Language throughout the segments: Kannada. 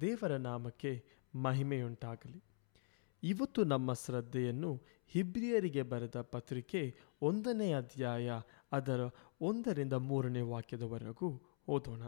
ದೇವರ ನಾಮಕ್ಕೆ ಮಹಿಮೆಯುಂಟಾಗಲಿ. ಇವತ್ತು ನಮ್ಮ ಶ್ರದ್ಧೆಯನ್ನು ಹಿಬ್ರಿಯರಿಗೆ ಬರೆದ ಪತ್ರಿಕೆ ಒಂದನೇ ಅಧ್ಯಾಯ ಅದರ ಒಂದರಿಂದ ಮೂರನೇ ವಾಕ್ಯದವರೆಗೂ ಓದೋಣ.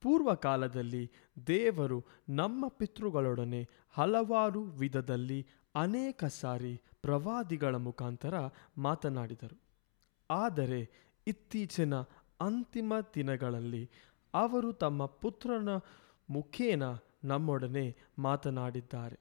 ಪೂರ್ವಕಾಲದಲ್ಲಿ ದೇವರು ನಮ್ಮ ಪಿತೃಗಳೊಡನೆ ಹಲವಾರು ವಿಧದಲ್ಲಿ ಅನೇಕ ಸಾರಿ ಪ್ರವಾದಿಗಳ ಮುಖಾಂತರ ಮಾತನಾಡಿದರು. ಆದರೆ ಇತ್ತೀಚಿನ ಅಂತಿಮ ದಿನಗಳಲ್ಲಿ ಅವರು ತಮ್ಮ ಪುತ್ರನ ಮುಖೇನ ನಮ್ಮೊಡನೆ ಮಾತನಾಡಿದ್ದಾರೆ.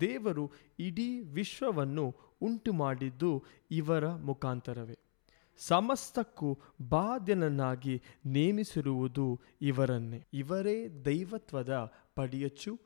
ದೇವರು ಇಡೀ ವಿಶ್ವವನ್ನು ಉಂಟು ಮಾಡಿದ್ದು ಇವರ ಮುಖಾಂತರವೇ. ಸಮಸ್ತಕ್ಕೂ ಬಾಧ್ಯನನ್ನಾಗಿ ನೇಮಿಸಿರುವುದು ಇವರನ್ನೇ. ಇವರೇ ದೈವತ್ವದ ಪಡಿಯಚ್ಚು.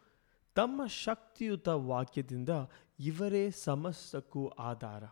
ತಮ್ಮ ಶಕ್ತಿಯುತ ವಾಕ್ಯದಿಂದ ಇವರೇ ಸಮಸ್ತಕ್ಕೂ ಆಧಾರ.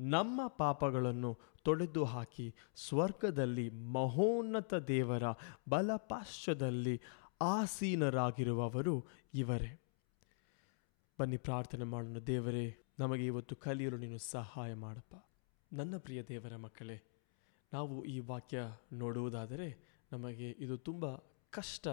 ನಮ್ಮ ಪಾಪಗಳನ್ನು ತೊಡೆದು ಹಾಕಿ ಸ್ವರ್ಗದಲ್ಲಿ ಮಹೋನ್ನತ ದೇವರ ಬಲಪಾಶ್ಚದಲ್ಲಿ ಆಸೀನರಾಗಿರುವವರು ಇವರೇ. ಬನ್ನಿ ಪ್ರಾರ್ಥನೆ ಮಾಡೋಣ. ದೇವರೇ, ನಮಗೆ ಇವತ್ತು ಕಲಿಯಲು ನೀನು ಸಹಾಯ ಮಾಡಪ್ಪ. ನನ್ನ ಪ್ರಿಯ ದೇವರ ಮಕ್ಕಳೇ, ನಾವು ಈ ವಾಕ್ಯ ನೋಡುವುದಾದರೆ ನಮಗೆ ಇದು ತುಂಬ ಕಷ್ಟ,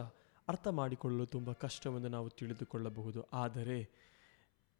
ಅರ್ಥ ಮಾಡಿಕೊಳ್ಳಲು ತುಂಬ ಕಷ್ಟವೆಂದು ನಾವು ತಿಳಿದುಕೊಳ್ಳಬಹುದು. ಆದರೆ,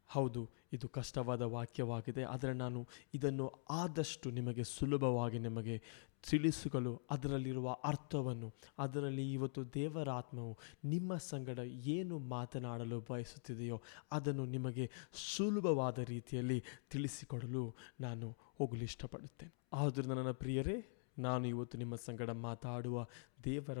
ಹೌದು, ಇದು ಕಷ್ಟವಾದ ವಾಕ್ಯವಾಗಿದೆ. ಆದರೆ ನಾನು ಇದನ್ನು ಆದಷ್ಟು ನಿಮಗೆ ಸುಲಭವಾಗಿ ನಿಮಗೆ ತಿಳಿಸಲು ಅದರಲ್ಲಿರುವ ಅರ್ಥವನ್ನು, ಅದರಲ್ಲಿ ಇವತ್ತು ದೇವರಾತ್ಮವು ನಿಮ್ಮ ಸಂಗಡ ಏನು ಮಾತನಾಡಲು ಬಯಸುತ್ತಿದೆಯೋ ಅದನ್ನು ನಿಮಗೆ ಸುಲಭವಾದ ರೀತಿಯಲ್ಲಿ ತಿಳಿಸಿಕೊಡಲು ನಾನು ಹೋಗಲು ಇಷ್ಟಪಡುತ್ತೇನೆ. ಆದ್ದರಿಂದ ನನ್ನ ಪ್ರಿಯರೇ ನಾನು ಇವತ್ತು ನಿಮ್ಮ ಸಂಗಡ ಮಾತಾಡುವ ದೇವರ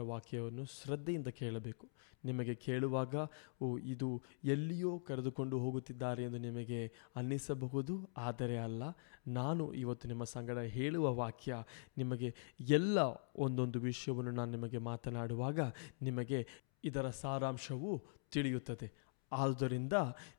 ವಾಕ್ಯವನ್ನು ಶ್ರದ್ಧೆಯಿಂದ ಕೇಳಬೇಕು. ನಿಮಗೆ ಕೇಳುವಾಗ, ಓ, ಇದು ಎಲ್ಲಿಯೋ ಕರೆದುಕೊಂಡು ಹೋಗುತ್ತಿದ್ದಾರೆ ಎಂದು ನಿಮಗೆ ಅನ್ನಿಸಬಹುದು, ಆದರೆ ಅಲ್ಲ, ನಾನು ಇವತ್ತು ನಿಮ್ಮ ಸಂಗಡ ಹೇಳುವ ವಾಕ್ಯ ನಿಮಗೆ ಎಲ್ಲ ಒಂದೊಂದು ವಿಷಯವನ್ನು ನಾನು ನಿಮಗೆ ಮಾತನಾಡುವಾಗ ನಿಮಗೆ ಇದರ ಸಾರಾಂಶವು ತಿಳಿಯುತ್ತದೆ. ಆದುದರಿಂದ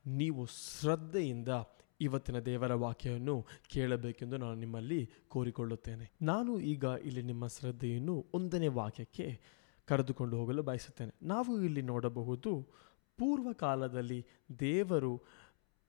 ನೀವು ಶ್ರದ್ಧೆಯಿಂದ ಇವತ್ತಿನ ದೇವರ ವಾಕ್ಯವನ್ನು ಕೇಳಬೇಕೆಂದು ನಾನು ನಿಮ್ಮಲ್ಲಿ ಕೋರಿಕೊಳ್ಳುತ್ತೇನೆ. ನಾನು ಈಗ ಇಲ್ಲಿ ನಿಮ್ಮ ಶ್ರದ್ಧೆಯನ್ನು ಒಂದನೇ ವಾಕ್ಯಕ್ಕೆ ಕರೆದುಕೊಂಡು ಹೋಗಲು ಬಯಸುತ್ತೇನೆ. ನಾವು ಇಲ್ಲಿ ನೋಡಬಹುದು, ಪೂರ್ವಕಾಲದಲ್ಲಿ ದೇವರು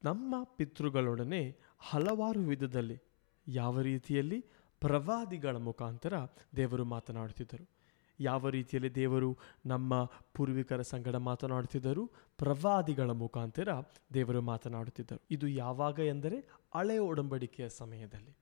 ನಮ್ಮ ಪಿತೃಗಳೊಡನೆ ಹಲವಾರು ವಿಧದಲ್ಲಿ, ಯಾವ ರೀತಿಯಲ್ಲಿ ಪ್ರವಾದಿಗಳ ಮುಖಾಂತರ ದೇವರು ಮಾತನಾಡುತ್ತಿದ್ದರು. ಯಾವ ರೀತಿಯಲ್ಲಿ ದೇವರು ನಮ್ಮ ಪೂರ್ವಿಕರ ಸಂಗಡ ಮಾತನಾಡುತ್ತಿದ್ದರು? ಪ್ರವಾದಿಗಳ ಮುಖಾಂತರ ದೇವರು ಮಾತನಾಡುತ್ತಿದ್ದರು. ಇದು ಯಾವಾಗ ಎಂದರೆ ಹಳೆಯ ಒಡಂಬಡಿಕೆಯ ಸಮಯದಲ್ಲಿ.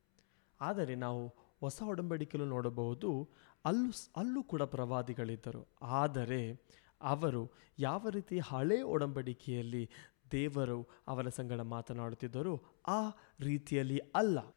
ಆದರೆ ನಾವು ಹೊಸ ಒಡಂಬಡಿಕೆಯಲ್ಲೂ ನೋಡಬಹುದು. ಅಲ್ಲೂ ಅಲ್ಲೂ ಕೂಡ ಪ್ರವಾದಿಗಳಿದ್ದರು. ಆದರೆ ಅವರು ಯಾವ ರೀತಿ ಹಳೆ ಒಡಂಬಡಿಕೆಯಲ್ಲಿ ದೇವರು ಅವರ ಸಂಗಡ ಮಾತನಾಡುತ್ತಿದ್ದರು? ಆ ರೀತಿಯಲ್ಲಿ ಅಲ್ಲ.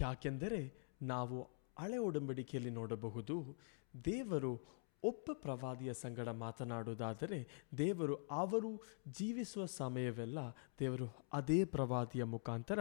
ಯಾಕೆಂದರೆ ನಾವು ಹಳೆ ಒಡಂಬಡಿಕೆಯಲ್ಲಿ ನೋಡಬಹುದು. ದೇವರು ಒಬ್ಬ ಪ್ರವಾದಿಯ ಸಂಗಡ ಮಾತನಾಡುವುದಾದರೆ ದೇವರು ಅವರು ಜೀವಿಸುವ ಸಮಯವೆಲ್ಲ ದೇವರು ಅದೇ ಪ್ರವಾದಿಯ ಮುಖಾಂತರ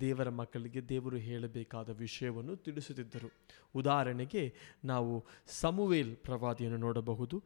ದೇವರ ಮಕ್ಕಳಿಗೆ ದೇವರು ಹೇಳಬೇಕಾದ ವಿಷಯವನ್ನು ತಿಳಿಸುತ್ತಿದ್ದರು. ಉದಾಹರಣೆಗೆ ನಾವು ಸಮುವೇಲ್ ಪ್ರವಾದಿಯನ್ನು ನೋಡಬಹುದು.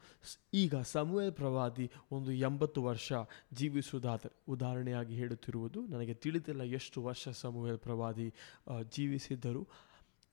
ಈಗ ಸಮುವೇಲ್ ಪ್ರವಾದಿ ಒಂದು ಎಂಬತ್ತು ವರ್ಷ ಜೀವಿಸುವುದಾದರೆ ಉದಾಹರಣೆಯಾಗಿ ಹೇಳುತ್ತಿರುವುದು ನನಗೆ ತಿಳಿದಿಲ್ಲ ಎಷ್ಟು ವರ್ಷ ಸಮುವೇಲ್ ಪ್ರವಾದಿ ಜೀವಿಸಿದ್ದರು.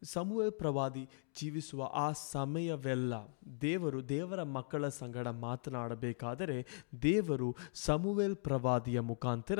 ಸಮುವೆ ಪ್ರವಾದಿ ಜೀವಿಸುವ ಆ ಸಮಯವೆಲ್ಲ ದೇವರು ದೇವರ ಮಕ್ಕಳ ಸಂಗಡ ಮಾತನಾಡಬೇಕಾದರೆ ದೇವರು ಸಮುವೇಲ್ ಪ್ರವಾದಿಯ ಮುಖಾಂತರ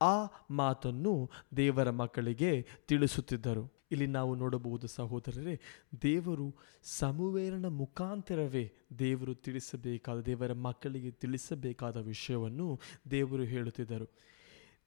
ಆ ಮಾತನ್ನು ದೇವರ ಮಕ್ಕಳಿಗೆ ತಿಳಿಸುತ್ತಿದ್ದರು. ಇಲ್ಲಿ ನಾವು ನೋಡಬಹುದು ಸಹೋದರರೇ, ದೇವರು ಸಮುವೇಲನ ಮುಖಾಂತರವೇ ದೇವರು ತಿಳಿಸಬೇಕಾದ, ದೇವರ ಮಕ್ಕಳಿಗೆ ತಿಳಿಸಬೇಕಾದ ವಿಷಯವನ್ನು ದೇವರು ಹೇಳುತ್ತಿದ್ದರು.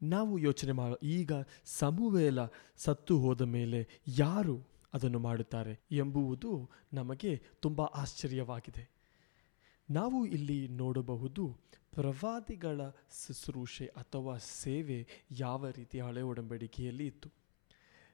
ನಾವು ಯೋಚನೆ ಮಾಡ, ಈಗ ಸಮುವೇಲ ಸತ್ತು ಹೋದ ಮೇಲೆ ಯಾರು ಅದನ್ನು ಮಾಡುತ್ತಾರೆ ಎಂಬುವುದು ನಮಗೆ ತುಂಬ ಆಶ್ಚರ್ಯವಾಗಿದೆ. ನಾವು ಇಲ್ಲಿ ನೋಡಬಹುದು ಪ್ರವಾದಿಗಳ ಶುಶ್ರೂಷೆ ಅಥವಾ ಸೇವೆ ಯಾವ ರೀತಿ ಹಳೆ ಒಡಂಬಡಿಕೆಯಲ್ಲಿ ಇತ್ತು.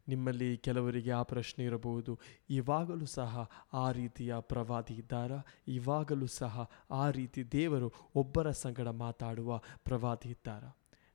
ನಿಮ್ಮಲ್ಲಿ ಕೆಲವರಿಗೆ ಆ ಪ್ರಶ್ನೆ ಇರಬಹುದು, ಇವಾಗಲೂ ಸಹ ಆ ರೀತಿಯ ಪ್ರವಾದಿ ಇದ್ದಾರಾ? ಇವಾಗಲೂ ಸಹ ಆ ರೀತಿ ದೇವರು ಒಬ್ಬರ ಸಂಗಡ ಮಾತಾಡುವ ಪ್ರವಾದಿ ಇದ್ದಾರಾ?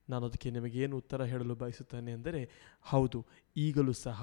ನಾನು ಅದಕ್ಕೆ ನಿಮಗೇನು ಉತ್ತರ ಹೇಳಲು ಬಯಸುತ್ತೇನೆ ಅಂದರೆ ಹೌದು, ಈಗಲೂ ಸಹ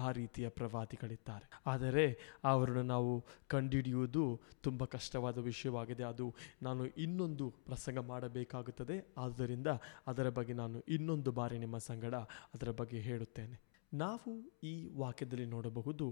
ಆ ರೀತಿಯ ಪ್ರವಾದಿಗಳಿದ್ದಾರೆ. ಆದರೆ ಅವರನ್ನು ನಾವು ಕಂಡುಹಿಡಿಯುವುದು ತುಂಬ ಕಷ್ಟವಾದ ವಿಷಯವಾಗಿದೆ. ಅದು ನಾನು ಇನ್ನೊಂದು ಪ್ರಸಂಗ ಮಾಡಬೇಕಾಗುತ್ತದೆ. ಆದ್ದರಿಂದ ಅದರ ಬಗ್ಗೆ ನಾನು ಇನ್ನೊಂದು ಬಾರಿ ನಿಮ್ಮ ಸಂಗಡ ಅದರ ಬಗ್ಗೆ ಹೇಳುತ್ತೇನೆ. ನಾವು ಈ ವಾಕ್ಯದಲ್ಲಿ ನೋಡಬಹುದು,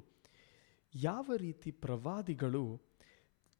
ಯಾವ ರೀತಿ ಪ್ರವಾದಿಗಳು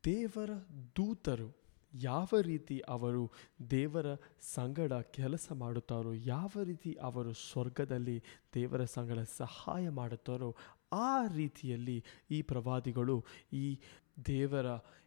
ದೇವರ ದೂತರು ಯಾವ ರೀತಿ ಅವರು ದೇವರ ಸಂಗಡ ಕೆಲಸ ಮಾಡುತ್ತಾರೋ, ಯಾವ ರೀತಿ ಅವರು ಸ್ವರ್ಗದಲ್ಲಿ ದೇವರ ಸಂಗಡ ಸಹಾಯ ಮಾಡುತ್ತಾರೋ, ಆ ರೀತಿಯಲ್ಲಿ ಈ ಪ್ರವಾದಿಗಳು ಈ ದೇವರ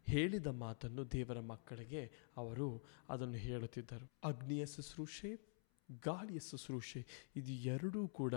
ಹೇಳಿದ ಮಾತನ್ನು ದೇವರ ಮಕ್ಕಳಿಗೆ ಅವರು ಅದನ್ನು ಹೇಳುತ್ತಿದ್ದರು. ಅಗ್ನಿಯ ಶುಶ್ರೂಷೆ, ಗಾಳಿಯ ಶುಶ್ರೂಷೆ, ಇದು ಎರಡೂ ಕೂಡ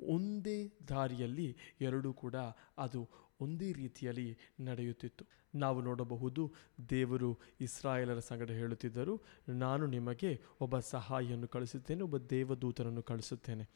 ಒಂದೇ ದಾರಿಯಲ್ಲಿ, ಎರಡೂ ಕೂಡ ಅದು ಒಂದೇ ರೀತಿಯಲ್ಲಿ ನಡೆಯುತ್ತಿತ್ತು. ನಾವು ನೋಡಬಹುದು. ದೇವರು ಇಸ್ರಾಯೇಲರ ಸಂಗಡ ಹೇಳುತ್ತಿದ್ದರು, ನಾನು ನಿಮಗೆ ಒಬ್ಬ ಸಹಾಯಿಯನ್ನು ಕಳಿಸುತ್ತೇನೆ ಒಬ್ಬ ದೇವದೂತನನ್ನು ಕಳಿಸುತ್ತೇನೆ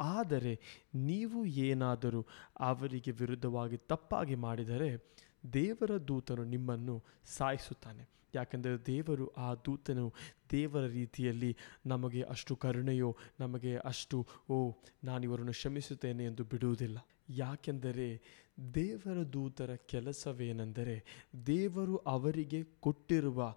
ಆದರೆ ನೀವು ಏನಾದರೂ ಅವರಿಗೆ ವಿರುದ್ಧವಾಗಿ ತಪ್ಪಾಗಿ ಮಾಡಿದರೆ ದೇವರ ದೂತನು ನಿಮ್ಮನ್ನು ಸಾಯಿಸುತ್ತಾನೆ. ಯಾಕೆಂದರೆ ದೇವರು ಆ ದೂತನು ದೇವರ ರೀತಿಯಲ್ಲಿ ನಮಗೆ ಅಷ್ಟು ಕರುಣೆಯೋ, ನಮಗೆ ಅಷ್ಟು, ಓ, ನಾನಿವರನ್ನು ಕ್ಷಮಿಸುತ್ತೇನೆ ಎಂದು ಬಿಡುವುದಿಲ್ಲ. ಯಾಕೆಂದರೆ ದೇವರ ದೂತರ ಕೆಲಸವೇನೆಂದರೆ ದೇವರು ಅವರಿಗೆ ಕೊಟ್ಟಿರುವ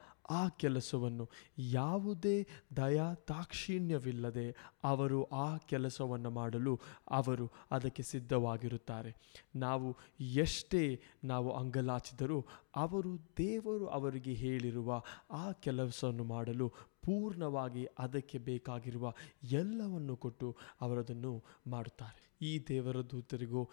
ಆ ಕೆಲಸವನ್ನು ಯಾವುದೇ ದಯಾ ತಾಕ್ಷಿಣ್ಯವಿಲ್ಲದೆ ಅವರು ಆ ಕೆಲಸವನ್ನು ಮಾಡಲು ಅವರು ಅದಕ್ಕೆ ಸಿದ್ಧವಾಗಿರುತ್ತಾರೆ. ನಾವು ಎಷ್ಟೇ ನಾವು ಅಂಗಲಾಚಿದರೂ ಅವರು ದೇವರು ಅವರಿಗೆ ಹೇಳಿರುವ ಆ ಕೆಲಸವನ್ನು ಮಾಡಲು ಪೂರ್ಣವಾಗಿ ಅದಕ್ಕೆ ಬೇಕಾಗಿರುವ ಎಲ್ಲವನ್ನು ಕೊಟ್ಟು ಅವರದನ್ನು ಮಾಡುತ್ತಾರೆ. ಈ ದೇವರ ದೂತರಿಗೂ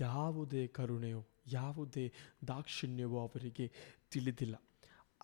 ಯಾವುದೇ ಕರುಣೆಯೋ, ಯಾವುದೇ ದಾಕ್ಷಿಣ್ಯವೋ ಅವರಿಗೆ ತಿಳಿದಿಲ್ಲ.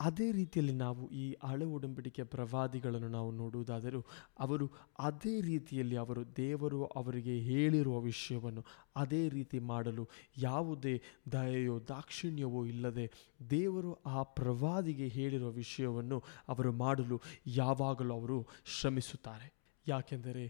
ಅದೇ ರೀತಿಯಲ್ಲಿ ನಾವು ಈ ಹಳೆ ಒಡಂಬಡಿಕೆಯ ಪ್ರವಾದಿಗಳನ್ನು ನಾವು ನೋಡುವುದಾದರೂ ಅವರು ಅದೇ ರೀತಿಯಲ್ಲಿ ಅವರು ದೇವರು ಅವರಿಗೆ ಹೇಳಿರುವ ವಿಷಯವನ್ನು ಅದೇ ರೀತಿ ಮಾಡಲು ಯಾವುದೇ ದಯೆಯೋ, ದಾಕ್ಷಿಣ್ಯವೋ ಇಲ್ಲದೆ ದೇವರು ಆ ಪ್ರವಾದಿಗೆ ಹೇಳಿರುವ ವಿಷಯವನ್ನು ಅವರು ಮಾಡಲು ಯಾವಾಗಲೂ ಅವರು ಶ್ರಮಿಸುತ್ತಾರೆ. ಯಾಕೆಂದರೆ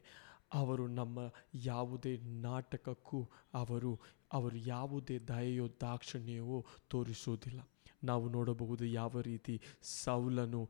ಅವರು ನಮ್ಮ ಯಾವುದೇ ನಾಟಕಕ್ಕೂ ಅವರು ಅವರು ಯಾವುದೇ ದಯೆಯೋ ದಾಕ್ಷಿಣ್ಯವೋ ತೋರಿಸುವುದಿಲ್ಲ. ನಾವು ನೋಡಬಹುದು ಯಾವ ರೀತಿ ಸೌಲನು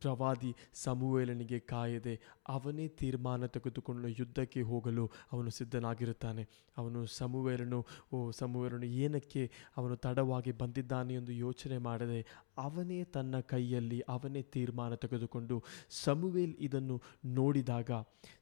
ಪ್ರವಾದಿ ಸಮುವೇಲನಿಗೆ ಕಾಯದೆ ಅವನೇ ತೀರ್ಮಾನ ತೆಗೆದುಕೊಂಡು ಯುದ್ಧಕ್ಕೆ ಹೋಗಲು ಅವನು ಸಿದ್ಧನಾಗಿರುತ್ತಾನೆ. ಅವನು ಸಮುವೇಲನು, ಓ ಸಮುವೇಲನು ಏನಕ್ಕೆ ಅವನು ತಡವಾಗಿ ಬಂದಿದ್ದಾನೆ ಎಂದು ಯೋಚನೆ ಮಾಡದೆ ಅವನೇ ತನ್ನ ಕೈಯಲ್ಲಿ, ಅವನೇ ತೀರ್ಮಾನ ತೆಗೆದುಕೊಂಡು ಸಮುವೇಲ್ ಇದನ್ನು ನೋಡಿದಾಗ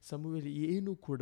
ಸಮುವೇಲ್ ಏನು ಕೂಡ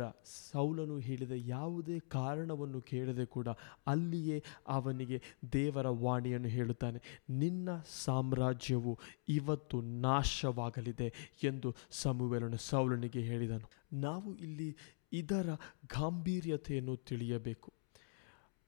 ಸೌಲನು ಹೇಳಿದ ಯಾವುದೇ ಕಾರಣವನ್ನು ಕೇಳದೆ ಕೂಡ ಅಲ್ಲಿಯೇ ಅವನಿಗೆ ದೇವರ ವಾಣಿಯನ್ನು ಹೇಳುತ್ತಾನೆ, ನಿನ್ನ ಸಾಮ್ರಾಜ್ಯವು ಇವತ್ತು ನಾಶವಾಗಲಿದೆ ಎಂದು ಸಮುವೇಲನು ಸೌಲನಿಗೆ ಹೇಳಿದನು. ನಾವು ಇಲ್ಲಿ ಇದರ ಗಾಂಭೀರ್ಯತೆಯನ್ನು ತಿಳಿಯಬೇಕು.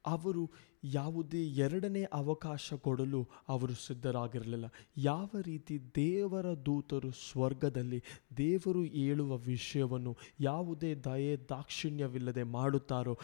ಅವರು ಯಾವುದೇ ಎರಡನೇ ಅವಕಾಶ ಕೊಡಲು ಅವರು ಸಿದ್ಧರಾಗಿರಲಿಲ್ಲ. ಯಾವ ರೀತಿ ದೇವರ ದೂತರು ಸ್ವರ್ಗದಲ್ಲಿ ದೇವರು ಹೇಳುವ ವಿಷಯವನ್ನು ಯಾವುದೇ ದಯೆ ದಾಕ್ಷಿಣ್ಯವಿಲ್ಲದೆ ಮಾಡುತ್ತಾರೋ,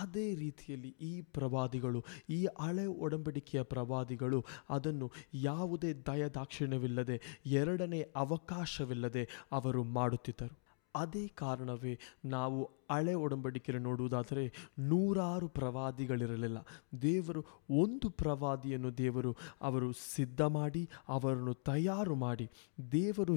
ಅದೇ ರೀತಿಯಲ್ಲಿ ಈ ಪ್ರವಾದಿಗಳು, ಈ ಹಳೆ ಒಡಂಬಡಿಕೆಯ ಪ್ರವಾದಿಗಳು ಅದನ್ನು ಯಾವುದೇ ದಯ ದಾಕ್ಷಿಣ್ಯವಿಲ್ಲದೆ ಎರಡನೇ ಅವಕಾಶವಿಲ್ಲದೆ ಅವರು ಮಾಡುತ್ತಿದ್ದರು. ಅದೇ ಕಾರಣವೇ ನಾವು ಹಳೆ ಒಡಂಬಡಿಕೆಯನ್ನು ನೋಡುವುದಾದರೆ ನೂರಾರು ಪ್ರವಾದಿಗಳಿರಲಿಲ್ಲ. ದೇವರು ಒಂದು ಪ್ರವಾದಿಯನ್ನು ದೇವರು ಅವರು ಸಿದ್ಧ ಮಾಡಿ ಅವರನ್ನು ತಯಾರು ಮಾಡಿ ದೇವರು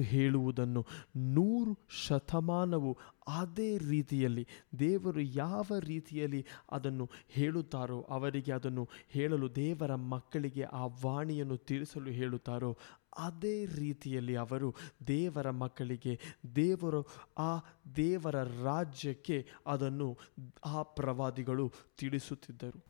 ಹೇಳುವುದನ್ನು ನೂರು ಶತಮಾನವು ಅದೇ ರೀತಿಯಲ್ಲಿ ದೇವರು ಯಾವ ರೀತಿಯಲ್ಲಿ ಅದನ್ನು ಹೇಳುತ್ತಾರೋ ಅವರಿಗೆ ಅದನ್ನು ಹೇಳಲು ದೇವರ ಮಕ್ಕಳಿಗೆ ಆ ವಾಣಿಯನ್ನು ತಿಳಿಸಲು ಹೇಳುತ್ತಾರೋ ಅದೇ ರೀತಿಯಲ್ಲಿ ಅವರು ದೇವರ ಮಕ್ಕಳಿಗೆ ದೇವರು ಆ ದೇವರ ರಾಜ್ಯಕ್ಕೆ ಅದನ್ನು ಆ ಪ್ರವಾದಿಗಳು ತಿಳಿಸುತ್ತಿದ್ದರು.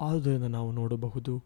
ಆದ್ದರಿಂದ ನಾವು ನೋಡಬಹುದು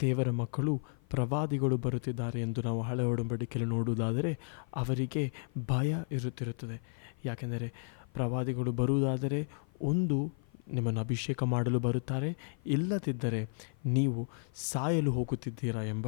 ದೇವರ ಮಕ್ಕಳು ಪ್ರವಾದಿಗಳು ಬರುತ್ತಿದ್ದಾರೆ ಎಂದು ನಾವು ಹಳೆ ಒಡಂಬಡಿಕೆಯಲ್ಲಿ ನೋಡುವುದಾದರೆ ಅವರಿಗೆ ಭಯ ಇರುತ್ತಿರುತ್ತದೆ. ಯಾಕೆಂದರೆ ಪ್ರವಾದಿಗಳು ಬರುವುದಾದರೆ ಒಂದು ನಿಮ್ಮನ್ನು ಅಭಿಷೇಕ ಮಾಡಲು ಬರುತ್ತಾರೆ, ಇಲ್ಲದಿದ್ದರೆ ನೀವು ಸಾಯಲು ಹೋಗುತ್ತಿದ್ದೀರಾ ಎಂಬ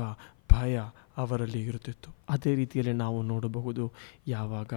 ಭಯ ಅವರಲ್ಲಿ ಇರುತ್ತಿತ್ತು. ಅದೇ ರೀತಿಯಲ್ಲಿ ನಾವು ನೋಡಬಹುದು ಯಾವಾಗ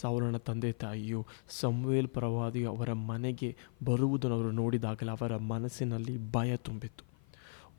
ಸೌರನ ತಂದೆ ತಾಯಿಯು ಸಂವೇಲ್ ಪ್ರವಾದಿ ಅವರ ಮನೆಗೆ ಬರುವುದನ್ನು ಅವರು ನೋಡಿದಾಗಲೇ ಅವರ ಮನಸ್ಸಿನಲ್ಲಿ ಭಯ ತುಂಬಿತ್ತು.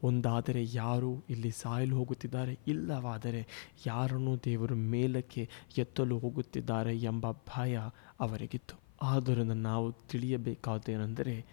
ಒಂದಾದರೆ ಯಾರು ಇಲ್ಲಿ ಸಾಯಲು ಹೋಗುತ್ತಿದ್ದಾರೆ? ಇಲ್ಲವಾದರೆ ಯಾರನ್ನು ದೇವರು ಮೇಲಕ್ಕೆ ಎತ್ತಲು ಹೋಗುತ್ತಿದ್ದಾರೆ ಎಂಬ ಭಯ ಅವರಿಗಿತ್ತು. ಆದ್ದರಿಂದ ನಾವು ತಿಳಿಯಬೇಕಾದೇನೆಂದರೆ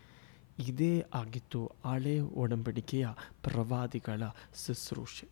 ಇದೇ ಆಗಿತ್ತು ಹಳೆ ಒಡಂಬಡಿಕೆಯ ಪ್ರವಾದಿಗಳ ಶುಶ್ರೂಷೆ.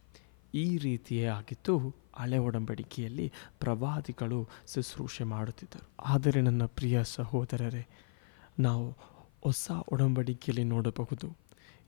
ಈ ರೀತಿಯೇ ಆಗಿತ್ತು ಹಳೆ ಒಡಂಬಡಿಕೆಯಲ್ಲಿ ಪ್ರವಾದಿಗಳು ಶುಶ್ರೂಷೆ ಮಾಡುತ್ತಿದ್ದರು. ಆದರೆ ನನ್ನ ಪ್ರಿಯ ಸಹೋದರರೇ, ನಾವು ಹೊಸ ಒಡಂಬಡಿಕೆಯಲ್ಲಿ ನೋಡಬಹುದು.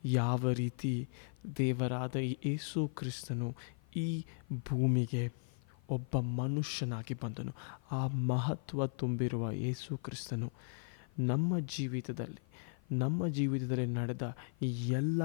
ಯಾವ ರೀತಿ ದೇವರಾದ ಯೇಸು ಕ್ರಿಸ್ತನು ಈ ಭೂಮಿಗೆ ಒಬ್ಬ ಮನುಷ್ಯನಾಗಿ ಬಂದನು. ಆ ಮಹತ್ವ ತುಂಬಿರುವ ಯೇಸು ಕ್ರಿಸ್ತನು ನಮ್ಮ ಜೀವಿತದಲ್ಲಿ ನಮ್ಮ ಜೀವಿತದಲ್ಲಿ ನಡೆದ ಎಲ್ಲ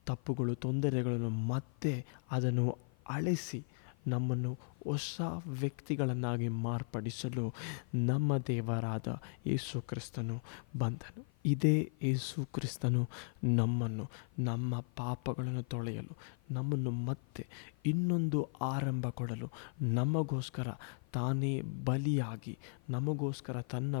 ತಪ್ಪುಗಳು, ತೊಂದರೆಗಳನ್ನು ಮತ್ತೆ ಅದನ್ನು ಅಳಿಸಿ ನಮ್ಮನ್ನು ಹೊಸ ವ್ಯಕ್ತಿಗಳನ್ನಾಗಿ ಮಾರ್ಪಡಿಸಲು ನಮ್ಮ ದೇವರಾದ ಯೇಸು ಕ್ರಿಸ್ತನು ಬಂದನು. ಇದೇ ಯೇಸು ಕ್ರಿಸ್ತನು ನಮ್ಮನ್ನು, ನಮ್ಮ ಪಾಪಗಳನ್ನು ತೊಳೆಯಲು, ನಮ್ಮನ್ನು ಮತ್ತೆ ಇನ್ನೊಂದು ಆರಂಭ ಕೊಡಲು ನಮಗೋಸ್ಕರ ತಾನೇ ಬಲಿಯಾಗಿ, ನಮಗೋಸ್ಕರ ತನ್ನ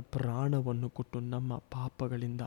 ಪ್ರಾಣವನ್ನು ಕೊಟ್ಟು ನಮ್ಮ ಪಾಪಗಳಿಂದ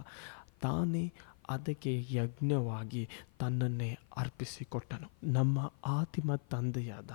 ತಾನೇ ಅದಕ್ಕೆ ಯಜ್ಞವಾಗಿ ತನ್ನನ್ನೇ ಅರ್ಪಿಸಿಕೊಟ್ಟನು. ನಮ್ಮ ಆತಿಮ ತಂದೆಯಾದ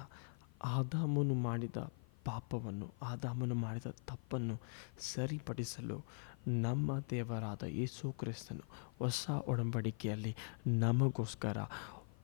ಆದಾಮನು ಮಾಡಿದ ಪಾಪವನ್ನು, ಆದಾಮನು ಮಾಡಿದ ತಪ್ಪನ್ನು ಸರಿಪಡಿಸಲು ನಮ್ಮ ದೇವರಾದ ಯೇಸು ಕ್ರಿಸ್ತನು ಹೊಸ ಒಡಂಬಡಿಕೆಯಲ್ಲಿ ನಮಗೋಸ್ಕರ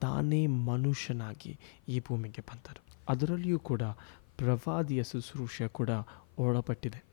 ತಾನೇ ಮನುಷ್ಯನಾಗಿ ಈ ಭೂಮಿಗೆ ಬಂದರು. ಅದರಲ್ಲಿಯೂ ಕೂಡ ಪ್ರವಾದಿಯ ಶುಶ್ರೂಷೆ ಕೂಡ ಒಳಪಟ್ಟಿದೆ.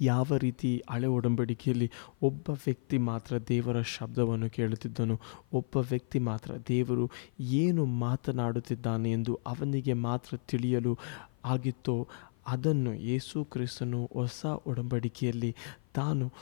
ಯಾವ ರೀತಿ ಹಳೆ ಒಡಂಬಡಿಕೆಯಲ್ಲಿ ಒಬ್ಬ ವ್ಯಕ್ತಿ ಮಾತ್ರ ದೇವರ ಶಬ್ದವನ್ನು ಕೇಳುತ್ತಿದ್ದನು, ಒಬ್ಬ ವ್ಯಕ್ತಿ ಮಾತ್ರ ದೇವರು ಏನು ಮಾತನಾಡುತ್ತಿದ್ದಾನೆ ಎಂದು ಅವನಿಗೆ ಮಾತ್ರ ತಿಳಿಯಲು ಆಗಿತ್ತೋ, ಅದನ್ನು ಯೇಸು ಕ್ರಿಸ್ತನು ಹೊಸ ಒಡಂಬಡಿಕೆಯಲ್ಲಿ ತಾನು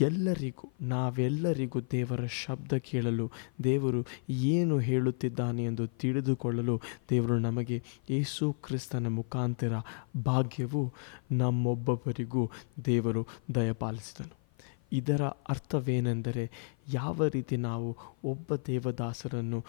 ಎಲ್ಲರಿಗೂ, ನಾವೆಲ್ಲರಿಗೂ ದೇವರ ಶಬ್ದ ಕೇಳಲು, ದೇವರು ಏನು ಹೇಳುತ್ತಿದ್ದಾನೆ ಎಂದು ತಿಳಿದುಕೊಳ್ಳಲು ದೇವರು ನಮಗೆ ಯೇಸು ಕ್ರಿಸ್ತನ ಮುಖಾಂತರ ಭಾಗ್ಯವು ನಮ್ಮೊಬ್ಬೊಬ್ಬರಿಗೂ ದೇವರು ದಯಪಾಲಿಸಿದನು. ಇದರ ಅರ್ಥವೇನೆಂದರೆ ಯಾವ ರೀತಿ ನಾವು ಒಬ್ಬ ದೇವದಾಸರನ್ನು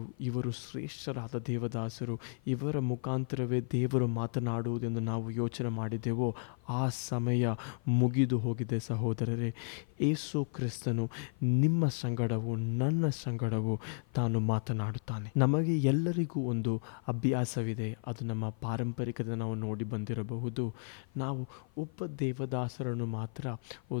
ಇವರು ಶ್ರೇಷ್ಠರಾದ ದೇವದಾಸರು, ಇವರ ಮುಖಾಂತರವೇ ದೇವರು ಮಾತನಾಡುವುದೆಂದು ನಾವು ಯೋಚನೆ ಮಾಡಿದೆವೋ ಆ ಸಮಯ ಮುಗಿದು ಹೋಗಿದೆ ಸಹೋದರರೇ. ಏಸು ಕ್ರಿಸ್ತನು ನಿಮ್ಮ ಸಂಗಡವು ನನ್ನ ಸಂಗಡವು ತಾನು ಮಾತನಾಡುತ್ತಾನೆ. ನಮಗೆ ಎಲ್ಲರಿಗೂ ಒಂದು ಅಭ್ಯಾಸವಿದೆ. ಅದು ನಮ್ಮ ಪಾರಂಪರಿಕದ ನಾವು ನೋಡಿ ಬಂದಿರಬಹುದು. ನಾವು ಒಬ್ಬ ದೇವದಾಸರನ್ನು ಮಾತ್ರ, ಓ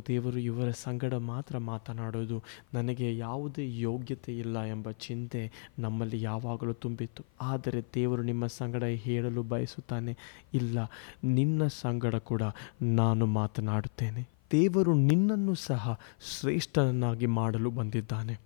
ದೇವರು ಇವರ ಸಂಗಡ ಮಾತ್ರ ಮಾತನಾಡೋದು ನನಗೆ ಯಾವುದೇ ಯೋಗ್ಯತೆ ಇಲ್ಲ ಎಂಬ ಚಿಂತೆ ನಮ್ಮಲ್ಲಿ ಯಾವಾಗಲೂ ತುಂಬಿತ್ತು. ಆದರೆ ದೇವರು ನಿಮ್ಮ ಸಂಗಡ ಹೇಳಲು ಬಯಸುತ್ತಾನೆ? ಇಲ್ಲ, ನಿನ್ನ ಸಂಗಡ ಕೂಡ ನಾನು ಮಾತನಾಡುತ್ತೇನೆ. ದೇವರು ನಿನ್ನನ್ನು ಸಹ ಶ್ರೇಷ್ಠನನ್ನಾಗಿ ಮಾಡಲು ಬಂದಿದ್ದಾನೆ.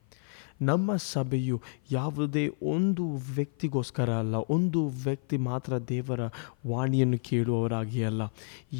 ನಮ್ಮ ಸಭೆಯು ಯಾವುದೇ ಒಂದು ವ್ಯಕ್ತಿಗೋಸ್ಕರ ಅಲ್ಲ, ಒಂದು ವ್ಯಕ್ತಿ ಮಾತ್ರ ದೇವರ ವಾಣಿಯನ್ನು ಕೇಳುವವರಾಗಿ ಅಲ್ಲ.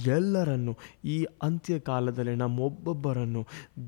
ಎಲ್ಲರನ್ನು ಈ ಅಂತ್ಯಕಾಲದಲ್ಲಿ ನಮ್ಮೊಬ್ಬೊಬ್ಬರನ್ನು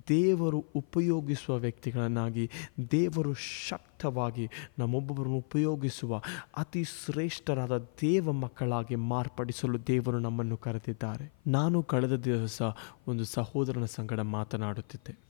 ದೇವರು ಉಪಯೋಗಿಸುವ ವ್ಯಕ್ತಿಗಳನ್ನಾಗಿ, ದೇವರು ಶಕ್ತವಾಗಿ ನಮ್ಮೊಬ್ಬೊಬ್ಬರನ್ನು ಉಪಯೋಗಿಸುವ ಅತಿ ಶ್ರೇಷ್ಠರಾದ ದೇವ ಮಕ್ಕಳಾಗಿ ಮಾರ್ಪಡಿಸಲು ದೇವರು ನಮ್ಮನ್ನು ಕರೆದಿದ್ದಾರೆ. ನಾನು ಕಳೆದ ದಿವಸ ಒಂದು ಸಹೋದರನ ಸಂಗಡ ಮಾತನಾಡುತ್ತಿದ್ದೆ.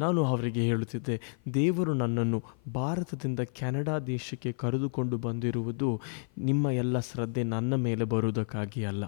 ನಾನು ಅವರಿಗೆ ಹೇಳುತ್ತಿದ್ದೆ, ದೇವರು ನನ್ನನ್ನು ಭಾರತದಿಂದ ಕೆನಡಾ ದೇಶಕ್ಕೆ ಕರೆದುಕೊಂಡು ಬಂದಿರುವುದು ನಿಮ್ಮ ಎಲ್ಲ ಶ್ರದ್ಧೆ ನನ್ನ ಮೇಲೆ ಬರುವುದಕ್ಕಾಗಿ ಅಲ್ಲ.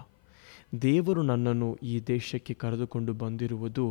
ದೇವರು ನನ್ನನ್ನು ಈ ದೇಶಕ್ಕೆ ಕರೆದುಕೊಂಡು ಬಂದಿರುವುದು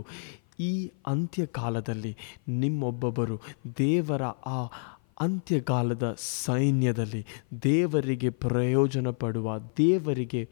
ಈ ಅಂತ್ಯಕಾಲದಲ್ಲಿ. ನಿಮ್ಮೊಬ್ಬೊಬ್ಬರು ದೇವರ ಆ ಅಂತ್ಯಕಾಲದ ಸೈನ್ಯದಲ್ಲಿ ದೇವರಿಗೆ ಪ್ರಯೋಜನ ಪಡುವ ದೇವರಿಗೆ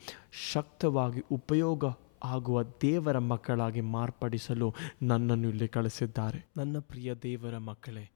ಶಕ್ತವಾಗಿ ಉಪಯೋಗ ಆಗುವ ದೇವರ ಮಕ್ಕಳಾಗಿ ಮಾರ್ಪಡಿಸಲು ನನ್ನನ್ನು ಇಲ್ಲಿ ಕಳಿಸಿದ್ದಾರೆ ನನ್ನ ಪ್ರಿಯ ದೇವರ ಮಕ್ಕಳೇ,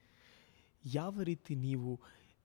ಯಾವ ರೀತಿ ನೀವು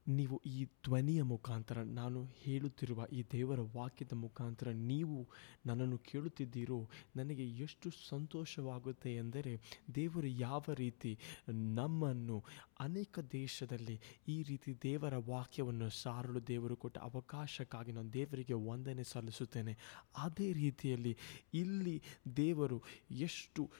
ನೀವು ಈ ಧ್ವನಿಯ ಮುಖಾಂತರ, ನಾನು ಹೇಳುತ್ತಿರುವ ಈ ದೇವರ ವಾಕ್ಯದ ಮುಖಾಂತರ ನೀವು ನನ್ನನ್ನು ಕೇಳುತ್ತಿದ್ದೀರೋ, ನನಗೆ ಎಷ್ಟು ಸಂತೋಷವಾಗುತ್ತೆ ಎಂದರೆ, ದೇವರು ಯಾವ ರೀತಿ ನಮ್ಮನ್ನು ಅನೇಕ ದೇಶದಲ್ಲಿ ಈ ರೀತಿ ದೇವರ ವಾಕ್ಯವನ್ನು ಸಾರಲು ದೇವರು ಕೊಟ್ಟ ಅವಕಾಶಕ್ಕಾಗಿ ನಾನು ದೇವರಿಗೆ ವಂದನೆ ಸಲ್ಲಿಸುತ್ತೇನೆ. ಅದೇ ರೀತಿಯಲ್ಲಿ ಇಲ್ಲಿ ದೇವರು ಎಷ್ಟು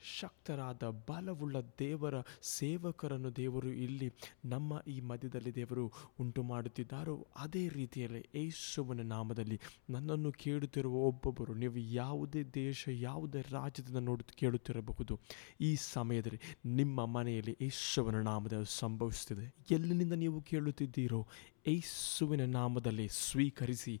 ಶಕ್ತರಾದ, ಬಲವುಳ್ಳ ದೇವರ ಸೇವಕರನ್ನು ದೇವರು ಇಲ್ಲಿ ನಮ್ಮ ಈ ಮಧ್ಯದಲ್ಲಿ ದೇವರು ಉಂಟು ಮಾಡುತ್ತಿದ್ದಾರೋ ಅದೇ ರೀತಿಯಲ್ಲಿ ಯೇಸುವನ ನಾಮದಲ್ಲಿ ನನ್ನನ್ನು ಕೇಳುತ್ತಿರುವ ಒಬ್ಬೊಬ್ಬರು, ನೀವು ಯಾವುದೇ ದೇಶ, ಯಾವುದೇ ರಾಜ್ಯದಿಂದ ನೋಡು ಕೇಳುತ್ತಿರಬಹುದು. ಈ ಸಮಯದಲ್ಲಿ ನಿಮ್ಮ ಮನೆಯಲ್ಲಿ ಯೇಸುವನ ನಾಮದಲ್ಲಿ ಸಂಭವಿಸುತ್ತಿದೆ. ಎಲ್ಲಿನಿಂದ ನೀವು ಕೇಳುತ್ತಿದ್ದೀರೋ ಏಸುವಿನ ನಾಮದಲ್ಲಿ ಸ್ವೀಕರಿಸಿ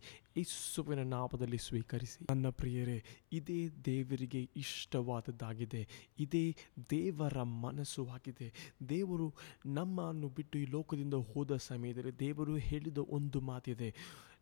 ಏಸುವಿನ ನಾಮದಲ್ಲಿ ಸ್ವೀಕರಿಸಿ. ನನ್ನ ಪ್ರಿಯರೇ, ಇದೇ ದೇವರಿಗೆ ಇಷ್ಟವಾದದ್ದಾಗಿದೆ. ಇದೇ ದೇವರ ಮನಸ್ಸು ಆಗಿದೆ. ದೇವರು ನಮ್ಮನ್ನು ಬಿಟ್ಟು ಈ ಲೋಕದಿಂದ ಹೋದ ಸಮಯದಲ್ಲಿ ದೇವರು ಹೇಳಿದ ಒಂದು ಮಾತಿದೆ.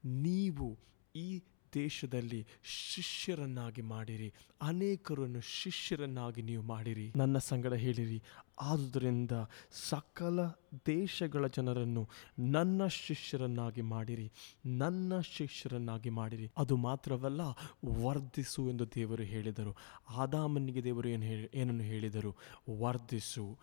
ನೀವು ಈ ದೇಶದಲ್ಲಿ ಶಿಷ್ಯರನ್ನಾಗಿ ಮಾಡಿರಿ. ಅನೇಕರನ್ನು ಶಿಷ್ಯರನ್ನಾಗಿ ನೀವು ಮಾಡಿರಿ. ನನ್ನ ಸಂಗಡ ಹೇಳಿರಿ. ಆದುದರಿಂದ ಸಕಲ ದೇಶಗಳ ಜನರನ್ನು ನನ್ನ ಶಿಷ್ಯರನ್ನಾಗಿ ಮಾಡಿರಿ, ನನ್ನ ಶಿಷ್ಯರನ್ನಾಗಿ ಮಾಡಿರಿ. ಅದು ಮಾತ್ರವಲ್ಲ, ವರ್ಧಿಸು ಎಂದು ದೇವರು ಹೇಳಿದರು. ಆದಾಮನಿಗೆ ದೇವರು ಏನು ಹೇಳಿ, ಏನನ್ನು ಹೇಳಿದರು? ವರ್ಧಿಸು.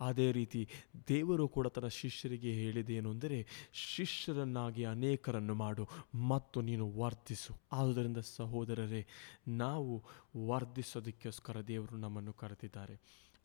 ಅದೇ ರೀತಿ ದೇವರು ಕೂಡ ತನ್ನ ಶಿಷ್ಯರಿಗೆ ಹೇಳಿದೇನು ಅಂದರೆ, ಶಿಷ್ಯರನ್ನಾಗಿ ಅನೇಕರನ್ನು ಮಾಡು, ಮತ್ತು ನೀನು ವರ್ಧಿಸು. ಆದುದರಿಂದ ಸಹೋದರರೇ, ನಾವು ವರ್ಧಿಸೋದಕ್ಕೋಸ್ಕರ ದೇವರು ನಮ್ಮನ್ನು ಕರೆದಿದ್ದಾರೆ.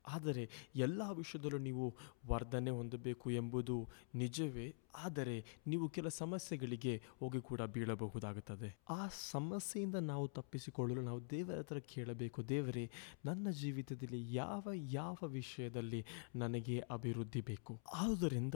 ಆದರೆ ಎಲ್ಲ ವಿಷಯದಲ್ಲೂ ನೀವು ವರ್ಧನೆ ಹೊಂದಬೇಕು ಎಂಬುದು ನಿಜವೇ. ಆದರೆ ನೀವು ಕೆಲ ಸಮಸ್ಯೆಗಳಿಗೆ ಹೋಗಿ ಕೂಡ ಬೀಳಬಹುದಾಗುತ್ತದೆ. ಆ ಸಮಸ್ಯೆಯಿಂದ ನಾವು ತಪ್ಪಿಸಿಕೊಳ್ಳಲು ನಾವು ದೇವರ ಹತ್ರ ಕೇಳಬೇಕು. ದೇವರೇ, ನನ್ನ ಜೀವಿತದಲ್ಲಿ ಯಾವ ಯಾವ ವಿಷಯದಲ್ಲಿ ನನಗೆ ಅಭಿವೃದ್ಧಿ ಬೇಕು? ಆದುದರಿಂದ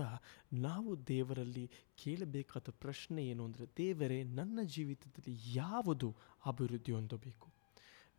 ನಾವು ದೇವರಲ್ಲಿ ಕೇಳಬೇಕಾದ ಪ್ರಶ್ನೆ ಏನು ಅಂದರೆ, ದೇವರೇ, ನನ್ನ ಜೀವಿತದಲ್ಲಿ ಯಾವುದು ಅಭಿವೃದ್ಧಿ ಹೊಂದಬೇಕು?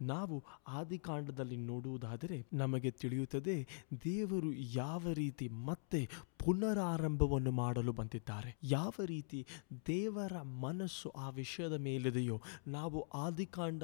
ನಾವು ಆದಿಕಾಂಡದಲ್ಲಿ ನೋಡುವುದಾದರೆ ನಮಗೆ ತಿಳಿಯುತ್ತದೆ ದೇವರು ಯಾವ ರೀತಿ ಮತ್ತೆ ಪುನರಾರಂಭವನ್ನು ಮಾಡಲು ಬಂದಿದ್ದಾರೆ. ಯಾವ ರೀತಿ ದೇವರ ಮನಸ್ಸು ಆ ವಿಷಯದ ಮೇಲಿದೆಯೋ, ನಾವು ಆದಿಕಾಂಡ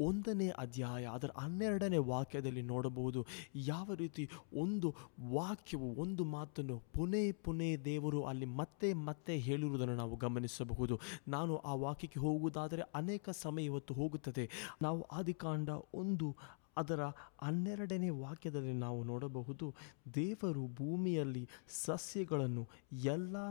ಒಂದನೇ ಅಧ್ಯಾಯ ಅದರ ಹನ್ನೆರಡನೇ ವಾಕ್ಯದಲ್ಲಿ ನೋಡಬಹುದು. ಯಾವ ರೀತಿ ಒಂದು ವಾಕ್ಯವು, ಒಂದು ಮಾತನ್ನು ಪುನೇ ಪುನೇ ದೇವರು ಅಲ್ಲಿ ಮತ್ತೆ ಮತ್ತೆ ಹೇಳಿರುವುದನ್ನು ನಾವು ಗಮನಿಸಬಹುದು. ನಾನು ಆ ವಾಕ್ಯಕ್ಕೆ ಹೋಗುವುದಾದರೆ ಅನೇಕ ಸಮಯ ಇವತ್ತು ಹೋಗುತ್ತದೆ. ನಾವು ಆದಿಕಾಂಡ ಒಂದು ಅದರ ಹನ್ನೆರಡನೇ ವಾಕ್ಯದಲ್ಲಿ ನಾವು ನೋಡಬಹುದು, ದೇವರು ಭೂಮಿಯಲ್ಲಿ ಸಸ್ಯಗಳನ್ನು ಎಲ್ಲ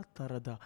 ಥರದ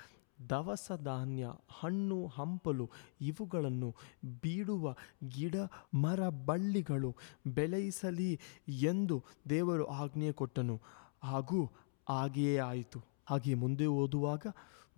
ದವಸ ಧಾನ್ಯ, ಹಣ್ಣು, ಹಂಪಲು ಇವುಗಳನ್ನು ಬೀಡುವ ಗಿಡ, ಮರ, ಬಳ್ಳಿಗಳು ಬೆಳೆಯಿಸಲಿ ಎಂದು ದೇವರು ಆಜ್ಞೆ ಕೊಟ್ಟನು. ಹಾಗೂ ಹಾಗೆಯೇ ಆಯಿತು. ಹಾಗೆ ಮುಂದೆ ಓದುವಾಗ,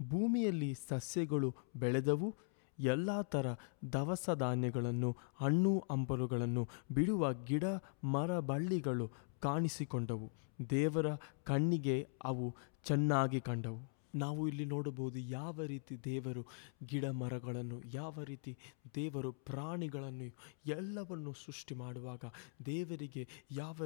ಭೂಮಿಯಲ್ಲಿ ಸಸ್ಯಗಳು ಬೆಳೆದವು ಎಲ್ಲ ಥರ ದವಸ ಧಾನ್ಯಗಳನ್ನು, ಹಣ್ಣು, ಹಂಪಲುಗಳನ್ನು, ಬಿಡುವ ಗಿಡ, ಮರ, ಬಳ್ಳಿಗಳು ಕಾಣಿಸಿಕೊಂಡವು. ದೇವರ ಕಣ್ಣಿಗೆ ಅವು ಚೆನ್ನಾಗಿ ಕಂಡವು. ನಾವು ಇಲ್ಲಿ ನೋಡಬಹುದು ಯಾವ ರೀತಿ ದೇವರು ಗಿಡ ಮರಗಳನ್ನು, ಯಾವ ರೀತಿ ದೇವರು ಪ್ರಾಣಿಗಳನ್ನು ಎಲ್ಲವನ್ನು ಸೃಷ್ಟಿ ಮಾಡುವಾಗ ದೇವರಿಗೆ ಯಾವ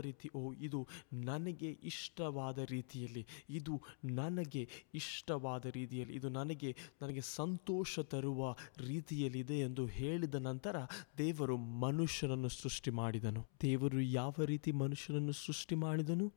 ರೀತಿ, ಓ, ಇದು ನನಗೆ ಇಷ್ಟವಾದ ರೀತಿಯಲ್ಲಿ, ಇದು ನನಗೆ ಇಷ್ಟವಾದ ರೀತಿಯಲ್ಲಿ, ಇದು ನನಗೆ ನನಗೆ ಸಂತೋಷ ತರುವ ರೀತಿಯಲ್ಲಿದೆ ಎಂದು ಹೇಳಿದ ನಂತರ ದೇವರು ಮನುಷ್ಯನನ್ನು ಸೃಷ್ಟಿ ಮಾಡಿದನು. ದೇವರು ಯಾವ ರೀತಿ ಮನುಷ್ಯನನ್ನು ಸೃಷ್ಟಿ ಮಾಡಿದನು?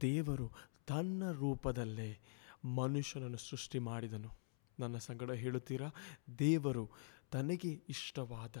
ದೇವರು ತನ್ನ ರೂಪದಲ್ಲೇ ಮನುಷ್ಯನನ್ನು ಸೃಷ್ಟಿ ಮಾಡಿದನು. ನನ್ನ ಸಂಗಡ ಹೇಳುತ್ತೀರಾ? ದೇವರು ತನಗೆ ಇಷ್ಟವಾದ,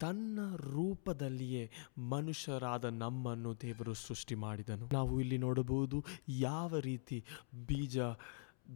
ತನ್ನ ರೂಪದಲ್ಲಿಯೇ ಮನುಷ್ಯರಾದ ನಮ್ಮನ್ನು ದೇವರು ಸೃಷ್ಟಿ ಮಾಡಿದನು. ನಾವು ಇಲ್ಲಿ ನೋಡಬಹುದು ಯಾವ ರೀತಿ ಬೀಜ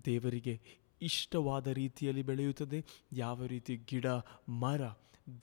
ದೇವರಿಗೆ ಇಷ್ಟವಾದ ರೀತಿಯಲ್ಲಿ ಬೆಳೆಯುತ್ತದೆ, ಯಾವ ರೀತಿ ಗಿಡ, ಮರ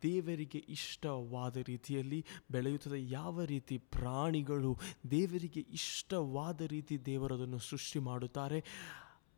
ದೇವರಿಗೆ ಇಷ್ಟವಾದ ರೀತಿಯಲ್ಲಿ ಬೆಳೆಯುತ್ತದೆ, ಯಾವ ರೀತಿ ಪ್ರಾಣಿಗಳು ದೇವರಿಗೆ ಇಷ್ಟವಾದ ರೀತಿ ದೇವರದನ್ನು ಸೃಷ್ಟಿ ಮಾಡುತ್ತಾರೆ.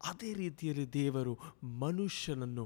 ಅದೇ ರೀತಿಯಲ್ಲಿ ದೇವರು ಮನುಷ್ಯನನ್ನು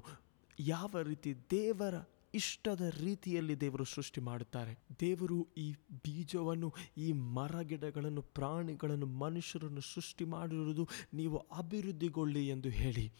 ಯಾವ ರೀತಿ ದೇವರ ಇಷ್ಟದ ರೀತಿಯಲ್ಲಿ ದೇವರು ಸೃಷ್ಟಿ ಮಾಡುತ್ತಾರೆ. ದೇವರು ಈ ಬೀಜವನ್ನು, ಈ ಮರ ಗಿಡಗಳನ್ನು ಪ್ರಾಣಿಗಳನ್ನು, ಮನುಷ್ಯರನ್ನು ಸೃಷ್ಟಿ ಮಾಡಿರುವುದು ನೀವು ಅಭಿವೃದ್ಧಿಗೊಳ್ಳಿ ಎಂದು ಹೇಳಿ.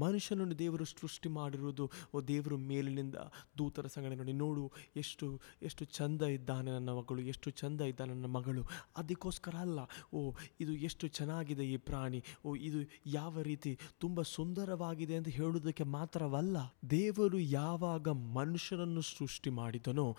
ಮನುಷ್ಯನನ್ನು ದೇವರು ಸೃಷ್ಟಿ ಮಾಡಿರುವುದು, ಓ ದೇವರು ಮೇಲಿನಿಂದ ದೂತರ ಸಂಗಡ ನೋಡಿ, ನೋಡು ಎಷ್ಟು ಎಷ್ಟು ಚಂದ ಇದ್ದಾನೆ ನನ್ನ ಮಗಳು, ಎಷ್ಟು ಚಂದ ಇದ್ದಾನೆ ನನ್ನ ಮಗಳು. ಅದಕ್ಕೋಸ್ಕರ ಅಲ್ಲ, ಓ ಇದು ಎಷ್ಟು ಚೆನ್ನಾಗಿದೆ ಈ ಪ್ರಾಣಿ, ಓ ಇದು ಯಾವ ರೀತಿ ತುಂಬ ಸುಂದರವಾಗಿದೆ ಅಂತ ಹೇಳುವುದಕ್ಕೆ ಮಾತ್ರವಲ್ಲ, ದೇವರು ಯಾವಾಗ ಮನುಷ್ಯನನ್ನು ಸೃಷ್ಟಿ ಮಾಡಿದನೋ,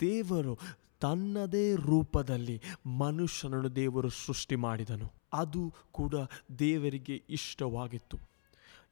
ದೇವರು ತನ್ನದೇ ರೂಪದಲ್ಲಿ ಮನುಷ್ಯನನ್ನು ದೇವರು ಸೃಷ್ಟಿ ಮಾಡಿದನು. ಅದು ಕೂಡ ದೇವರಿಗೆ ಇಷ್ಟವಾಗಿತ್ತು.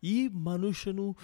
ಈ ಮನುಷ್ಯನು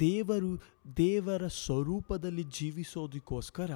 ದೇವರು, ದೇವರ ಸ್ವರೂಪದಲ್ಲಿ ಜೀವಿಸೋದಕ್ಕೋಸ್ಕರ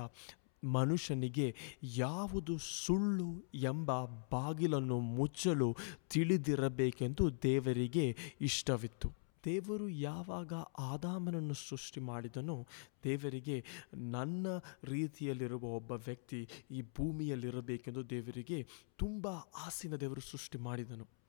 ಮನುಷ್ಯನಿಗೆ ಯಾವುದು ಸುಳ್ಳು ಎಂಬ ಬಾಗಿಲನ್ನು ಮುಚ್ಚಲು ತಿಳಿದಿರಬೇಕೆಂದು ದೇವರಿಗೆ ಇಷ್ಟವಿತ್ತು. ದೇವರು ಯಾವಾಗ ಆದಾಮನನ್ನು ಸೃಷ್ಟಿ ಮಾಡಿದನೋ ದೇವರಿಗೆ ನನ್ನ ರೀತಿಯಲ್ಲಿರುವ ಒಬ್ಬ ವ್ಯಕ್ತಿ ಈ ಭೂಮಿಯಲ್ಲಿರಬೇಕೆಂದು ದೇವರಿಗೆ ತುಂಬ ಆಸಿನ ದೇವರು ಸೃಷ್ಟಿ ಮಾಡಿದನು.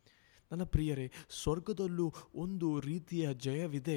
ನನ್ನ ಪ್ರಿಯರೇ, ಸ್ವರ್ಗದಲ್ಲೂ ಒಂದು ರೀತಿಯ ಜಯವಿದೆ.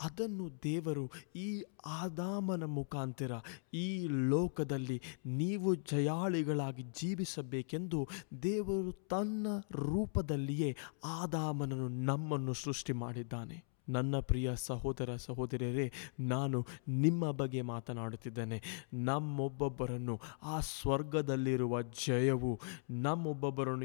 ಅದನ್ನು ದೇವರು ಈ ಆದಾಮನ ಮುಖಾಂತರ ಈ ಲೋಕದಲ್ಲಿ ನೀವು ಜಯಾಳಿಗಳಾಗಿ ಜೀವಿಸಬೇಕೆಂದು ದೇವರು ತನ್ನ ರೂಪದಲ್ಲಿಯೇ ಆದಾಮನನ್ನು ನಮ್ಮನ್ನು ಸೃಷ್ಟಿ ಮಾಡಿದ್ದಾನೆ ನನ್ನ ಪ್ರಿಯ ಸಹೋದರ ಸಹೋದರಿಯರೇ, ನಾನು ನಿಮ್ಮ ಬಗ್ಗೆ ಮಾತನಾಡುತ್ತಿದ್ದೇನೆ. ನಮ್ಮೊಬ್ಬೊಬ್ಬರನ್ನು ಆ ಸ್ವರ್ಗದಲ್ಲಿರುವ ಜಯವು, ನಮ್ಮೊಬ್ಬೊಬ್ಬರನ್ನು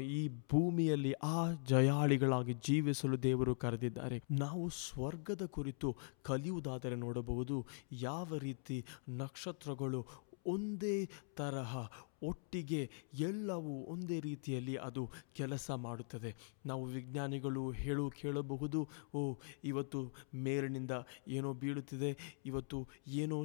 ಈ ಭೂಮಿಯಲ್ಲಿ ಆ ಜಯಾಳಿಗಳಾಗಿ ಜೀವಿಸಲು ದೇವರು ಕರೆದಿದ್ದಾರೆ. ನಾವು ಸ್ವರ್ಗದ ಕುರಿತು ಕಲಿಯುವುದಾದರೆ ನೋಡಬಹುದು, ಯಾವ ರೀತಿ ನಕ್ಷತ್ರಗಳು ಒಂದೇ ತರಹ ಒಟ್ಟಿಗೆ ಎಲ್ಲವೂ ಒಂದೇ ರೀತಿಯಲ್ಲಿ ಅದು ಕೆಲಸ ಮಾಡುತ್ತದೆ. ನಾವು ವಿಜ್ಞಾನಿಗಳು ಹೇಳು ಕೇಳಬಹುದು, ಓ, ಇವತ್ತು ಮೇಲಿನಿಂದ ಏನೋ ಬೀಳುತ್ತಿದೆ, ಇವತ್ತು ಏನೋ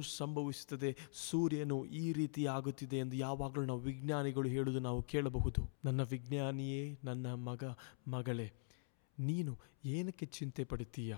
ಸಂಭವಿಸುತ್ತದೆ, ಸೂರ್ಯನು ಈ ರೀತಿ ಆಗುತ್ತಿದೆ ಎಂದು ಯಾವಾಗಲೂ ನಾವು ವಿಜ್ಞಾನಿಗಳು ಹೇಳುವುದು ನಾವು ಕೇಳಬಹುದು. ನನ್ನ ವಿಜ್ಞಾನಿಯೇ, ನನ್ನ ಮಗ, ಮಗಳೇ, ನೀನು ಏನಕ್ಕೆ ಚಿಂತೆ ಪಡುತ್ತೀಯ?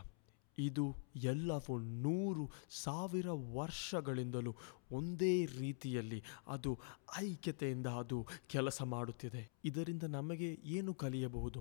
ಇದು ಎಲ್ಲವೂ ನೂರು ಸಾವಿರ ವರ್ಷಗಳಿಂದಲೂ ಒಂದೇ ರೀತಿಯಲ್ಲಿ ಅದು ಐಕ್ಯತೆಯಿಂದ ಅದು ಕೆಲಸ ಮಾಡುತ್ತಿದೆ. ಇದರಿಂದ ನಮಗೆ ಏನು ಕಲಿಯಬಹುದು?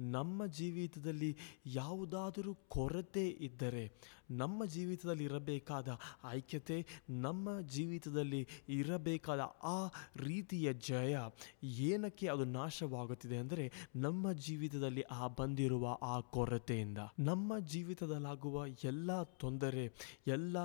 ನಮ್ಮ ಜೀವಿತದಲ್ಲಿ ಯಾವುದಾದರೂ ಕೊರತೆ ಇದ್ದರೆ, ನಮ್ಮ ಜೀವಿತದಲ್ಲಿ ಇರಬೇಕಾದ ಐಕ್ಯತೆ, ನಮ್ಮ ಜೀವಿತದಲ್ಲಿ ಇರಬೇಕಾದ ಆ ರೀತಿಯ ಜಯ ಏನಕ್ಕೆ ಅದು ನಾಶವಾಗುತ್ತಿದೆ ಅಂದರೆ, ನಮ್ಮ ಜೀವಿತದಲ್ಲಿ ಆ ಬಂದಿರುವ ಆ ಕೊರತೆಯಿಂದ. ನಮ್ಮ ಜೀವಿತದಲ್ಲಾಗುವ ಎಲ್ಲ ತೊಂದರೆ, ಎಲ್ಲ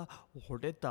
ಹೊಡೆತ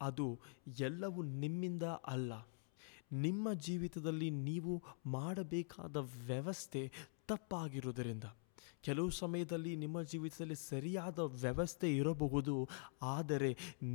ಅದು ಎಲ್ಲವೂ ನಿಮ್ಮಿಂದ ಅಲ್ಲ. ನಿಮ್ಮ ಜೀವಿತದಲ್ಲಿ ನೀವು ಮಾಡಬೇಕಾದ ವ್ಯವಸ್ಥೆ ತಪ್ಪಾಗಿರುವುದರಿಂದ. ಕೆಲವು ಸಮಯದಲ್ಲಿ ನಿಮ್ಮ ಜೀವಿತದಲ್ಲಿ ಸರಿಯಾದ ವ್ಯವಸ್ಥೆ ಇರಬಹುದು, ಆದರೆ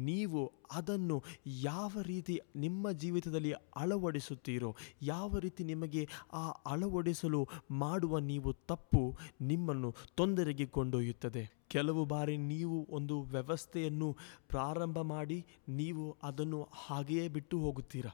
ನೀವು ಅದನ್ನು ಯಾವ ರೀತಿ ನಿಮ್ಮ ಜೀವಿತದಲ್ಲಿ ಅಳವಡಿಸುತ್ತೀರೋ, ಯಾವ ರೀತಿ ನಿಮಗೆ ಆ ಅಳವಡಿಸಲು ಮಾಡುವ ನೀವು ತಪ್ಪು ನಿಮ್ಮನ್ನು ತೊಂದರೆಗೆ ಕೊಂಡೊಯ್ಯುತ್ತದೆ. ಕೆಲವು ಬಾರಿ ನೀವು ಒಂದು ವ್ಯವಸ್ಥೆಯನ್ನು ಪ್ರಾರಂಭ ಮಾಡಿ ನೀವು ಅದನ್ನು ಹಾಗೆಯೇ ಬಿಟ್ಟು ಹೋಗುತ್ತೀರಾ?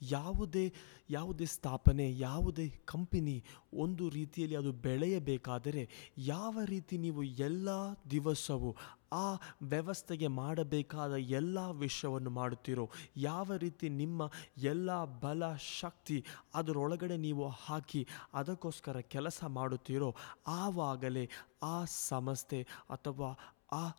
ಯಾವುದೇ ಯಾವುದೇ ಸ್ಥಾಪನೆ, ಯಾವುದೇ ಕಂಪನಿ ಒಂದು ರೀತಿಯಲ್ಲಿ ಅದು ಬೆಳೆಯಬೇಕಾದರೆ ಯಾವ ರೀತಿ ನೀವು ಎಲ್ಲ ದಿವಸವೂ ಆ ವ್ಯವಸ್ಥೆಗೆ ಮಾಡಬೇಕಾದ ಎಲ್ಲ ವಿಷಯವನ್ನು ಮಾಡುತ್ತೀರೋ, ಯಾವ ರೀತಿ ನಿಮ್ಮ ಎಲ್ಲ ಬಲ ಶಕ್ತಿ ಅದರೊಳಗಡೆ ನೀವು ಹಾಕಿ ಅದಕ್ಕೋಸ್ಕರ ಕೆಲಸ ಮಾಡುತ್ತೀರೋ, ಆವಾಗಲೇ ಆ ಸಂಸ್ಥೆ ಅಥವಾ ಆ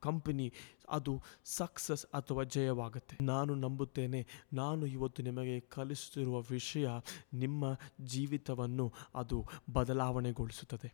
ಕಂಪನಿ ಅದು ಸಕ್ಸಸ್ ಅಥವಾ ಜಯವಾಗುತ್ತೆ. ನಾನು ನಂಬುತ್ತೇನೆ, ನಾನು ಇವತ್ತು ನಿಮಗೆ ಕಲಿಸುತ್ತಿರುವ ವಿಷಯ ನಿಮ್ಮ ಜೀವಿತವನ್ನು ಅದು ಬದಲಾವಣೆಗೊಳಿಸುತ್ತದೆ.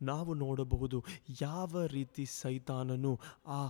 ನಾವು ನೋಡಬಹುದು ಯಾವ ರೀತಿ ಸೈತಾನನು ಆ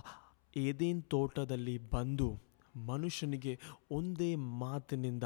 ಏದೇನ್ ತೋಟದಲ್ಲಿ ಬಂದು ಮನುಷ್ಯನಿಗೆ ಒಂದೇ ಮಾತಿನಿಂದ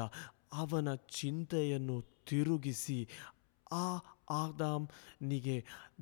ಅವನ ಚಿಂತೆಯನ್ನು ತಿರುಗಿಸಿ, ಆ ಆದಾಮ್ನಿಗೆ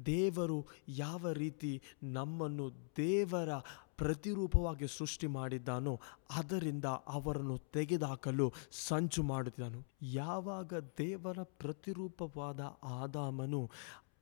ದೇವರು ಯಾವ ರೀತಿ ನಮ್ಮನ್ನು ದೇವರ ಪ್ರತಿರೂಪವಾಗಿ ಸೃಷ್ಟಿ ಮಾಡಿದ್ದಾನೋ ಅದರಿಂದ ಅವರನ್ನು ತೆಗೆದುಹಾಕಲು ಸಂಚು ಮಾಡುತ್ತಿದ್ದನು. ಯಾವಾಗ ದೇವರ ಪ್ರತಿರೂಪವಾದ ಆದಾಮನು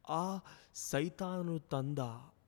ಆ ಸೈತಾನನು ತಂದ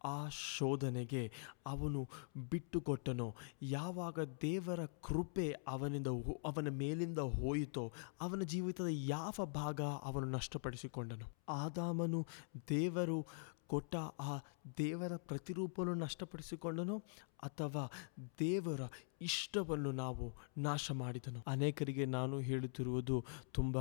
ಆ ಶೋಧನೆಗೆ ಅವನು ಬಿಟ್ಟುಕೊಟ್ಟನೋ, ಯಾವಾಗ ದೇವರ ಕೃಪೆ ಅವನಿಂದ ಅವನ ಮೇಲಿಂದ ಹೋಯಿತೋ, ಅವನ ಜೀವಿತದ ಯಾವ ಭಾಗ ಅವನು ನಷ್ಟಪಡಿಸಿಕೊಂಡನು, ಆದಾಮನು ದೇವರು ಕೊಟ್ಟ ಆ ದೇವರ ಪ್ರತಿರೂಪವನ್ನು ನಷ್ಟಪಡಿಸಿಕೊಂಡನು ಅಥವಾ ದೇವರ ಇಷ್ಟವನ್ನು ನಾವು ನಾಶ ಮಾಡಿದನು. ಅನೇಕರಿಗೆ ನಾನು ಹೇಳುತ್ತಿರುವುದು ತುಂಬ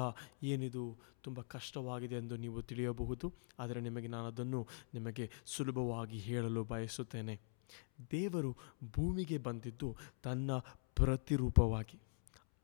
ಏನಿದು, ತುಂಬ ಕಷ್ಟವಾಗಿದೆ ಎಂದು ನೀವು ತಿಳಿಯಬಹುದು. ಆದರೆ ನಿಮಗೆ ನಾನು ಅದನ್ನು ನಿಮಗೆ ಸುಲಭವಾಗಿ ಹೇಳಲು ಬಯಸುತ್ತೇನೆ. ದೇವರು ಭೂಮಿಗೆ ಬಂದಿದ್ದು ತನ್ನ ಪ್ರತಿರೂಪವಾಗಿ.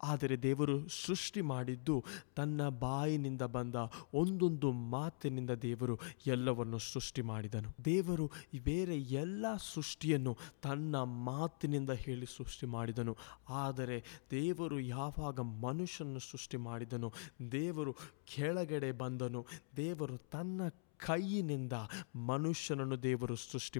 ಆದರೆ ದೇವರು ಸೃಷ್ಟಿ ಮಾಡಿದ್ದು ತನ್ನ ಬಾಯಿನಿಂದ ಬಂದ ಒಂದೊಂದು ಮಾತಿನಿಂದ ದೇವರು ಎಲ್ಲವನ್ನು ಸೃಷ್ಟಿ ಮಾಡಿದನು. ದೇವರು ಬೇರೆ ಎಲ್ಲ ಸೃಷ್ಟಿಯನ್ನು ತನ್ನ ಮಾತಿನಿಂದ ಹೇಳಿ ಸೃಷ್ಟಿ ಮಾಡಿದನು. ಆದರೆ ದೇವರು ಯಾವಾಗ ಮನುಷ್ಯನನ್ನು ಸೃಷ್ಟಿ ಮಾಡಿದನು, ದೇವರು ಕೆಳಗಡೆ ಬಂದನು, ದೇವರು ತನ್ನ ಕೈಯಿನಿಂದ ಮನುಷ್ಯನನ್ನು ದೇವರು ಸೃಷ್ಟಿ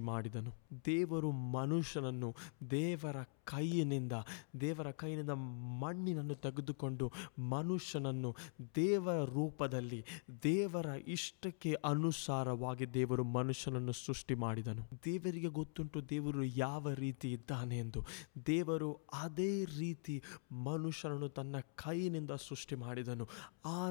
ಮಾಡಿದನು. ದೇವರು ಮನುಷ್ಯನನ್ನು ದೇವರ ಕೈಯಿನಿಂದ, ದೇವರ ಕೈಯಿಂದ ಮಣ್ಣಿನನ್ನು ತೆಗೆದುಕೊಂಡು ಮನುಷ್ಯನನ್ನು ದೇವರ ರೂಪದಲ್ಲಿ, ದೇವರ ಇಷ್ಟಕ್ಕೆ ಅನುಸಾರವಾಗಿ ದೇವರು ಮನುಷ್ಯನನ್ನು ಸೃಷ್ಟಿ ಮಾಡಿದನು. ದೇವರಿಗೆ ಗೊತ್ತುಂಟು ದೇವರು ಯಾವ ರೀತಿ ಇದ್ದಾನೆ ಎಂದು. ದೇವರು ಅದೇ ರೀತಿ ಮನುಷ್ಯನನ್ನು ತನ್ನ ಕೈಯಿನಿಂದ ಸೃಷ್ಟಿ ಮಾಡಿದನು. ಆ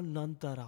ನಂತರ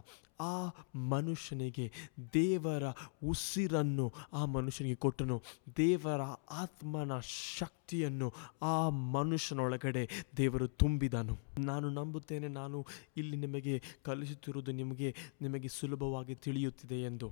ಆ ಮನುಷ್ಯನಿಗೆ ದೇವರ ಉಸಿರನ್ನು ಆ ಮನುಷ್ಯನಿಗೆ ಕೊಟ್ಟನು. ದೇವರ ಆತ್ಮನ ಶಕ್ತಿಯನ್ನು ಆ ಮನುಷ್ಯನೊಳಗಡೆ ದೇವರು ತುಂಬಿದನು. ನಾನು ನಂಬುತ್ತೇನೆ, ನಾನು ಇಲ್ಲಿ ನಿಮಗೆ ಕಲಿಸುತ್ತಿರುವುದು ನಿಮಗೆ ನಿಮಗೆ ಸುಲಭವಾಗಿ ತಿಳಿಯುತ್ತಿದೆ ಎಂದು.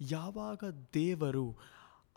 ಯಾವಾಗ ದೇವರು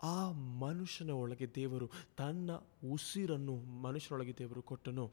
ಆ ಮನುಷ್ಯನ ಒಳಗೆ ದೇವರು ತನ್ನ ಉಸಿರನ್ನು ಮನುಷ್ಯನೊಳಗೆ ದೇವರು ಕೊಟ್ಟನು,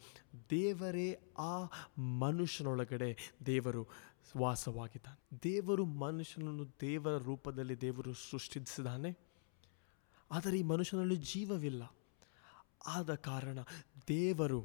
ದೇವರೇ ಆ ಮನುಷ್ಯನೊಳಗಡೆ ದೇವರು ವಾಸವಾಗಿದ್ದಾನೆ. ದೇವರು ಮನುಷ್ಯನನ್ನು ದೇವರ ರೂಪದಲ್ಲಿ ದೇವರು ಸೃಷ್ಟಿಸಿದ್ದಾನೆ. ಆದರೆ ಈ ಮನುಷ್ಯನಲ್ಲಿ ಜೀವವಿಲ್ಲ. ಆದ ಕಾರಣ ದೇವರು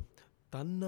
ತನ್ನ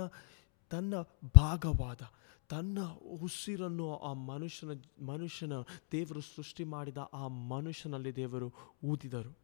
ತನ್ನ ಭಾಗವಾದ, ತನ್ನ ಉಸಿರನ್ನು ಆ ಮನುಷ್ಯನ ಮನುಷ್ಯನ ದೇವರು ಸೃಷ್ಟಿ ಮಾಡಿದ ಆ ಮನುಷ್ಯನಲ್ಲಿ ದೇವರು ಊದಿದರು.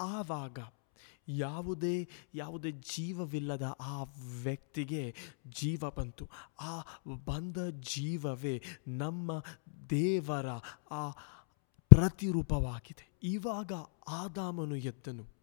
ಆವಾಗ ಯಾವುದೇ ಯಾವುದೇ ಜೀವವಿಲ್ಲದ ಆ ವ್ಯಕ್ತಿಗೆ ಜೀವ ಬಂತು. ಆ ಬಂದ ಜೀವವೇ ನಮ್ಮ ದೇವರ ಆ ಪ್ರತಿರೂಪವಾಗಿದೆ. ಇವಾಗ ಆದಾಮನು ಎದ್ದನು.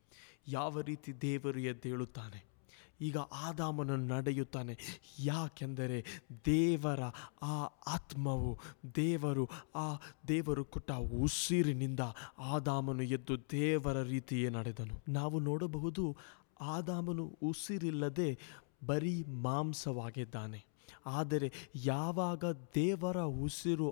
ಯಾವ ರೀತಿ ದೇವರು ಎದ್ದೇಳುತ್ತಾನೆ? ಈಗ ಆದಾಮನು ನಡೆಯುತ್ತಾನೆ. ಯಾಕೆಂದರೆ ದೇವರ ಆ ಆತ್ಮವು, ದೇವರು ಆ ದೇವರು ಕೊಟ್ಟ ಉಸಿರಿನಿಂದ ಆದಾಮನು ಎದ್ದು ದೇವರ ರೀತಿಯೇ ನಡೆದನು. ನಾವು ನೋಡಬಹುದು ಆದಾಮನು ಉಸಿರಿಲ್ಲದೆ ಬರೀ ಮಾಂಸವಾಗಿದ್ದಾನೆ. ಆದರೆ ಯಾವಾಗ ದೇವರ ಉಸಿರು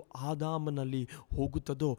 ಆದಾಮನಲ್ಲಿ ಹೋಗುತ್ತದೋ,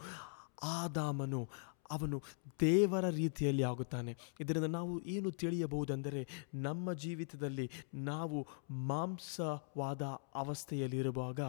ಆದಾಮನು ಅವನು ದೇವರ ರೀತಿಯಲ್ಲಿ ಆಗುತ್ತಾನೆ. ಇದರಿಂದ ನಾವು ಏನು ತಿಳಿಯಬಹುದೆಂದರೆ ನಮ್ಮ ಜೀವಿತದಲ್ಲಿ ನಾವು ಮಾಂಸವಾದ ಅವಸ್ಥೆಯಲ್ಲಿರುವಾಗ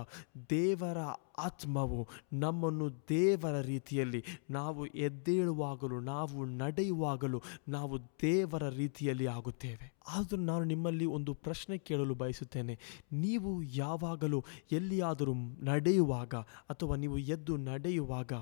ದೇವರ ಆತ್ಮವು ನಮ್ಮನ್ನು ದೇವರ ರೀತಿಯಲ್ಲಿ ನಾವು ಎದ್ದೇಳುವಾಗಲೂ, ನಾವು ನಡೆಯುವಾಗಲೂ ನಾವು ದೇವರ ರೀತಿಯಲ್ಲಿ ಆಗುತ್ತೇವೆ. ಆದರೂ ನಾನು ನಿಮ್ಮಲ್ಲಿ ಒಂದು ಪ್ರಶ್ನೆ ಕೇಳಲು ಬಯಸುತ್ತೇನೆ. ನೀವು ಯಾವಾಗಲೂ ಎಲ್ಲಿಯಾದರೂ ನಡೆಯುವಾಗ ಅಥವಾ ನೀವು ಎದ್ದು ನಡೆಯುವಾಗ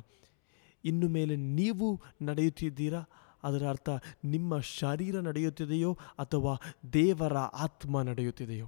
ಇನ್ನು ಮೇಲೆ ನೀವು ನಡೆಯುತ್ತಿದ್ದೀರಾ? ಅದರ ಅರ್ಥ, ನಿಮ್ಮ ಶರೀರ ನಡೆಯುತ್ತಿದೆಯೋ ಅಥವಾ ದೇವರ ಆತ್ಮ ನಡೆಯುತ್ತಿದೆಯೋ?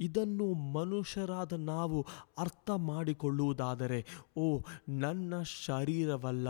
ಇದನ್ನು ಮನುಷ್ಯರಾದ ನಾವು ಅರ್ಥ ಮಾಡಿಕೊಳ್ಳುವುದಾದರೆ, ಓ, ನನ್ನ ಶರೀರವಲ್ಲ,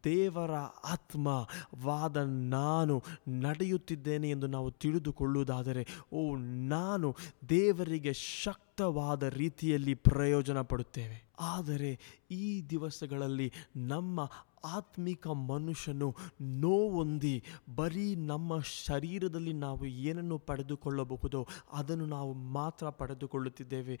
ದೇವರ ಆತ್ಮ ವಾದ ನಾನು ನಡೆಯುತ್ತಿದ್ದೇನೆ ಎಂದು ನಾವು ತಿಳಿದುಕೊಳ್ಳುವುದಾದರೆ, ಓ, ನಾನು ದೇವರಿಗೆ ಶಕ್ತವಾದ ರೀತಿಯಲ್ಲಿ ಪ್ರಯೋಜನ ಪಡುತ್ತೇವೆ ಆದರೆ ಈ ದಿವಸಗಳಲ್ಲಿ ನಮ್ಮ ಆತ್ಮಿಕ ಮನುಷ್ಯನು ನೋವೊಂದಿ ಬರೀ ನಮ್ಮ ಶರೀರದಲ್ಲಿ ನಾವು ಏನನ್ನು ಪಡೆದುಕೊಳ್ಳಬಹುದೋ ಅದನ್ನು ನಾವು ಮಾತ್ರ ಪಡೆದುಕೊಳ್ಳುತ್ತಿದ್ದೇವೆ.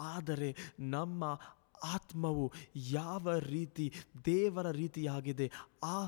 ಆದರೆ ನಮ್ಮ ಆತ್ಮವು ಯಾವ ರೀತಿ ದೇವರ ರೀತಿಯಾಗಿದೆ, ಆ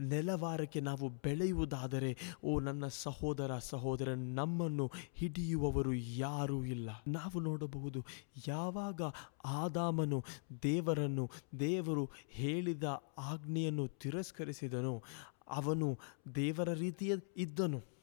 ನೆಲವಾರಕ್ಕೆ ನಾವು ಬೆಳೆಯುವುದಾದರೆ, ಓ ನನ್ನ ಸಹೋದರ ಸಹೋದರ, ನಮ್ಮನ್ನು ಹಿಡಿಯುವವರು ಯಾರೂ ಇಲ್ಲ. ನಾವು ನೋಡಬಹುದು ಯಾವಾಗ ಆದಾಮನು ದೇವರನ್ನು, ದೇವರು ಹೇಳಿದ ಆಜ್ಞೆಯನ್ನು ತಿರಸ್ಕರಿಸಿದನು, ಅವನು ದೇವರ ರೀತಿಯ ಇದ್ದನು.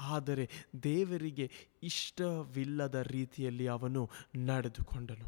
ಆದರೆ ದೇವರಿಗೆ ಇಷ್ಟವಿಲ್ಲದ ರೀತಿಯಲ್ಲಿ ಅವನು ನಡೆದುಕೊಂಡನು.